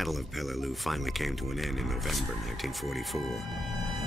Battle of Peleliu finally came to an end in November 1944,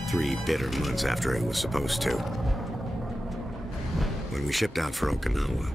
three bitter months after it was supposed to. When we shipped out for Okinawa,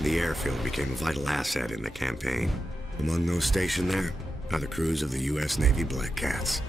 the airfield became a vital asset in the campaign. Among those stationed there are the crews of the U.S. Navy Black Cats,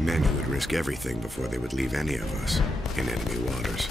men who would risk everything before they would leave any of us in enemy waters.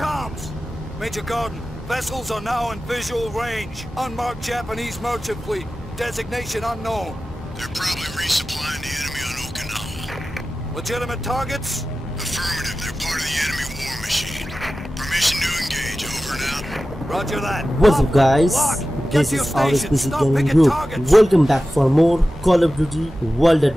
Open up comms! Major Gordon, vessels are now in visual range. Unmarked Japanese merchant fleet. Designation unknown. They're probably resupplying the enemy on Okinawa. Legitimate targets? Affirmative, they're part of the enemy war machine. Permission to engage, over and out. Roger that. What's up guys? lock. This is your our station. PC Stop Gaming Group. targets. Welcome back for more Call of Duty World at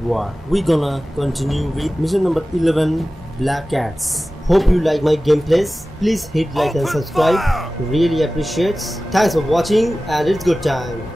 War. We're gonna continue with mission number 11 Black Cats. Hope you like my gameplays. Please hit like and subscribe. Really appreciates. Thanks for watching and it's good time.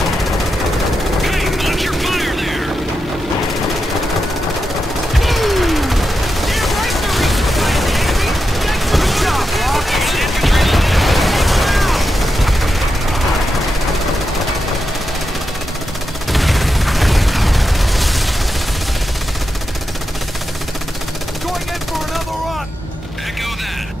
Going in for another run! Echo that.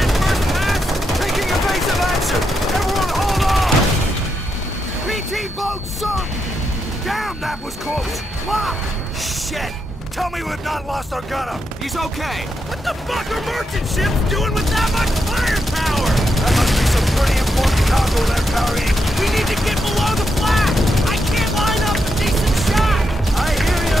Me we've not lost our gunner! He's okay! What the fuck are merchant ships doing with that much firepower? That must be some pretty important cargo they're carrying. We need to get below the flag! I can't line up a decent shot! I hear ya!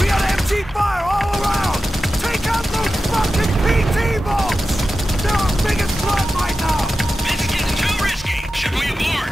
We got MG fire all around! Take out those fucking PT boats! They're our biggest threat right now! This is getting too risky. Ship we aboard.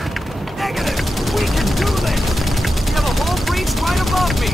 Negative! We can do this! You have a whole breach right above me!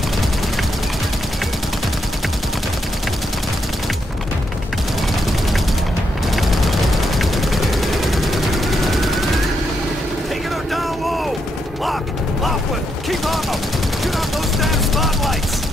Taking her down low! Locke! Lockwood! Keep on them! Shoot out those damn spotlights!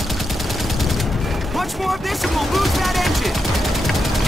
Much more of this and we'll lose that engine!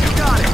You got it!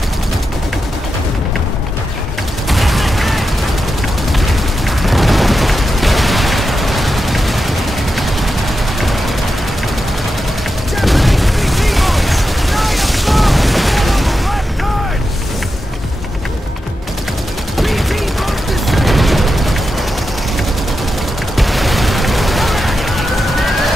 Japanese PT boats! Nine o'clock! On the left guard! PT boat disabled!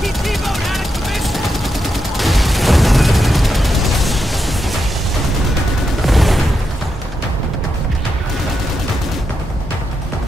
PT boat out of commission!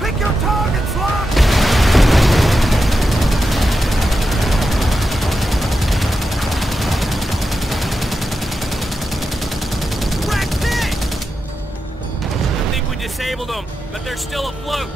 Pick your targets, Locke! Wrecked it! I think we disabled them, but they're still afloat.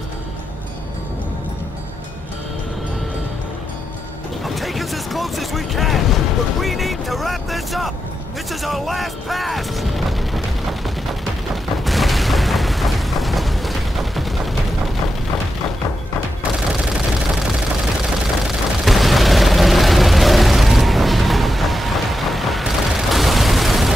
Taking us as close as we can, but we need to wrap this up. This is our last pass.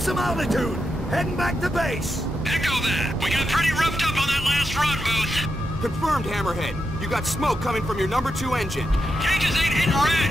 Here. Get some altitude. Heading back to base. Echo that. We got pretty roughed up on that last run, Booth. Confirmed, Hammerhead. You got smoke coming from your number two engine. Gauges ain't hitting red.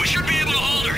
We should be able to hold her.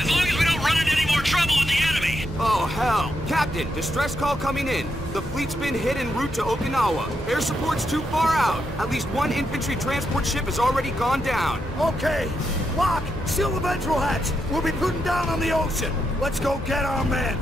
As long as we don't run into any more trouble with the enemy. Oh, hell. Captain, distress call coming in. The fleet's been hit en route to Okinawa. Air support's too far out. At least one infantry transport ship has already gone down. Okay. Locke, seal the ventral hatch. We'll be putting down on the ocean. Let's go get our men.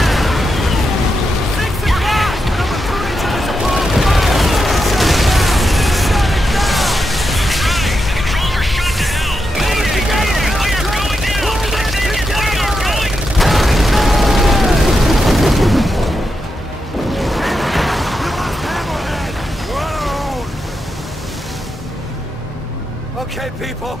Okay, people.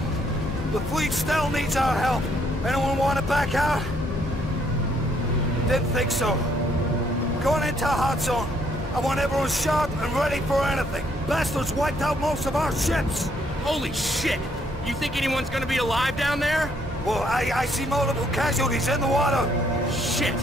The fleet still needs our help. Anyone want to back out? Didn't think so. Going into hot zone. I want everyone sharp and ready for anything. Bastards wiped out most of our ships. Holy shit! You think anyone's gonna be alive down there? Well, I, I see multiple casualties in the water. Shit!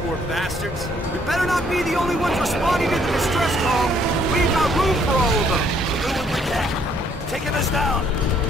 Poor bastards. We better not be the only ones responding to the distress call. We ain't got room for all of them. We'll do what we can. Taking us down.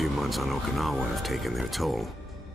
Few months on Okinawa have taken their toll.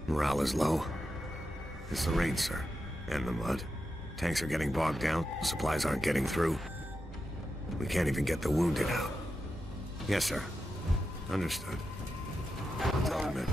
Morale is low. It's the rain, sir. And the mud. Tanks are getting bogged down. Supplies aren't getting through. We can't even get the wounded out. Yes, sir. Understood. Tell him in.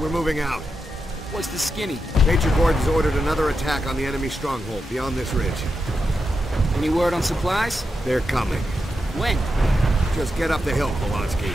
We're moving out. What's the skinny? Major Gordon's ordered another attack on the enemy stronghold beyond this ridge. Any word on supplies? They're coming. When? Just get up the hill, Polonsky.